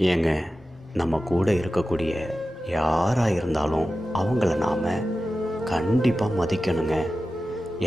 ஏங்க நம்ம கூட இருக்கக்கூடிய யாராக இருந்தாலும் அவங்கள நாம் கண்டிப்பாக மதிக்கணுங்க.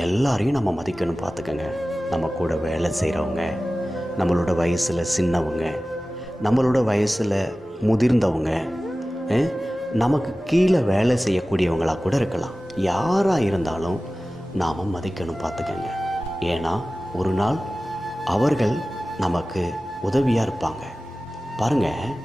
எல்லாரையும் நம்ம மதிக்கணும் பார்த்துக்கங்க நம்ம கூட வேலை செய்கிறவங்க நம்மளோட வயசில் சின்னவங்க நம்மளோட வயசில் முதிர்ந்தவங்க நமக்கு கீழே வேலை செய்யக்கூடியவங்களாக கூட இருக்கலாம். யாராக இருந்தாலும் நாம் மதிக்கணும் பார்த்துக்கங்க ஏன்னா ஒரு நாள் அவர்கள் நமக்கு உதவியாக இருப்பாங்க. பாருங்கள்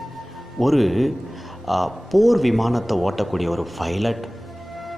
ஒரு போர் விமானத்தை ஓட்டக்கூடிய ஒரு பைலட்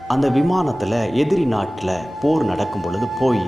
அந்த விமானத்தில் எதிரி நாட்டில் போர் நடக்கும் பொழுது போய்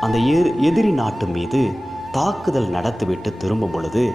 அந்த எதிரி நாட்டு மீது தாக்குதல் நடத்திவிட்டு திரும்பும் பொழுது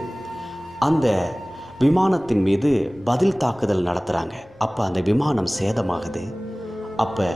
அந்த விமானத்தின் மீது பதில் தாக்குதல் நடத்துகிறாங்க அப்போ அந்த விமானம் சேதமாகுது. அப்போ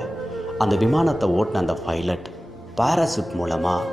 அந்த விமானத்தை ஓட்டின அந்த பைலட் பாராசூட் மூலமாக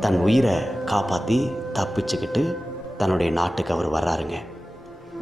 தன் உயிரை காப்பாற்றி தப்பிச்சுக்கிட்டு தன்னுடைய நாட்டுக்கு அவர் வர்றாருங்க.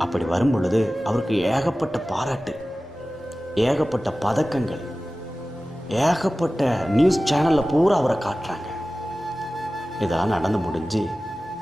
அப்படி வரும் பொழுது அவருக்கு ஏகப்பட்ட பாராட்டு ஏகப்பட்ட பதக்கங்கள் ஏகப்பட்ட நியூஸ் சேனலில் பூரா அவரை காட்டுறாங்க. இதெல்லாம் நடந்து முடிஞ்சு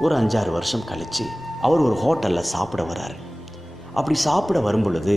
ஒரு அஞ்சாறு வருஷம் கழித்து அவர் ஒரு ஹோட்டலில் சாப்பிட வர்றாரு. அப்படி சாப்பிட வரும் பொழுது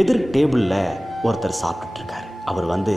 எதிர் டேபிளில் ஒருத்தர் சாப்பிட்டுட்ருக்காரு அவர் வந்து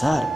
சார்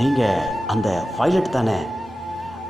நீங்கள் அந்த பைலட் தானே?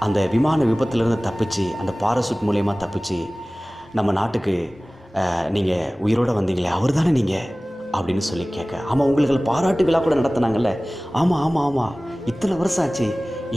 அந்த விமான விபத்துலேருந்து தப்பிச்சு அந்த பாராசூட் மூலயமா தப்பிச்சு நம்ம நாட்டுக்கு நீங்கள் உயிரோடு வந்தீங்களே அவர் தானே நீங்கள் அப்படின்னு சொல்லி கேட்க. ஆமாம் உங்களுக்கு பாராட்டு விழா கூட நடத்தினாங்கல்ல? ஆமாம் ஆமாம் ஆமாம் இத்தனை வருஷம் ஆச்சு.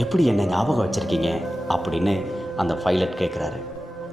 எப்படி என்னை ஞாபகம் வச்சுருக்கீங்க? அப்படின்னு அந்த பைலட் கேட்குறாரு.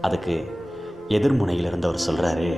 அதுக்கு எதிர்முனையில் இருந்தவர் சொல்கிறாரு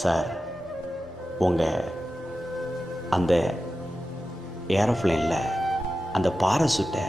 சார் உங்கள் அந்த ஏரோப்ளைனில் அந்த பாராசூட்டை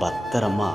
பத்திரமா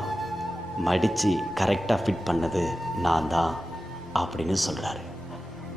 மடித்து கரெக்டாக ஃபிட் பண்ணது நான் தான் அப்படின்னு சொல்கிறாரு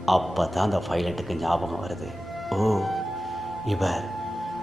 அப்போ தான் அந்த பைலட்டுக்கு ஞாபகம் வருது. ஓ இவர்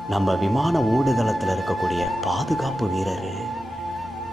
நம்ம விமான ஊடுதளத்தில் இருக்கக்கூடிய பாதுகாப்பு வீரர்.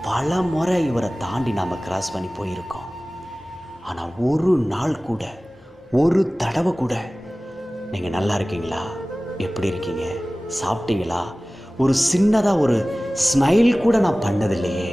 பல முறை இவரை தாண்டி நாம் கிராஸ் பண்ணி போயிருக்கோம். ஆனால் ஒரு நாள் கூட ஒரு தடவை கூட நீங்கள் நல்லா இருக்கீங்களா? எப்படி இருக்கீங்க? சாப்பிட்டீங்களா? ஒரு சின்னதாக ஒரு ஸ்மைல் கூட நான் பண்ணதில்லையே.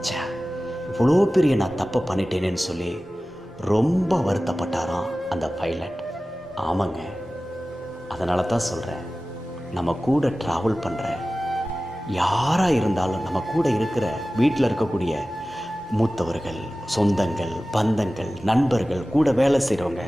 ச்சே இவ்வளோ பெரிய நான் தப்பை பண்ணிட்டேனேன்னு சொல்லி ரொம்ப வருத்தப்பட்டாராம் அந்த பைலட் ஆமாங்க அதனால தான் சொல்கிறேன் நம்ம கூட ட்ராவல் பண்ணுற யாராக இருந்தாலும் நம்ம கூட இருக்கிற வீட்டில் இருக்கக்கூடிய மூத்தவர்கள் சொந்தங்கள் பந்தங்கள் நண்பர்கள் கூட வேலை செய்கிறவங்க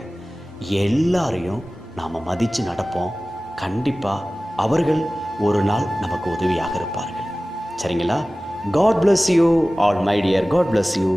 எல்லாரையும் நாம் மதித்து நடப்போம். கண்டிப்பாக அவர்கள் ஒரு நாள் நமக்கு உதவியாக இருப்பார்கள். சரிங்களா? God bless you all my dear God bless you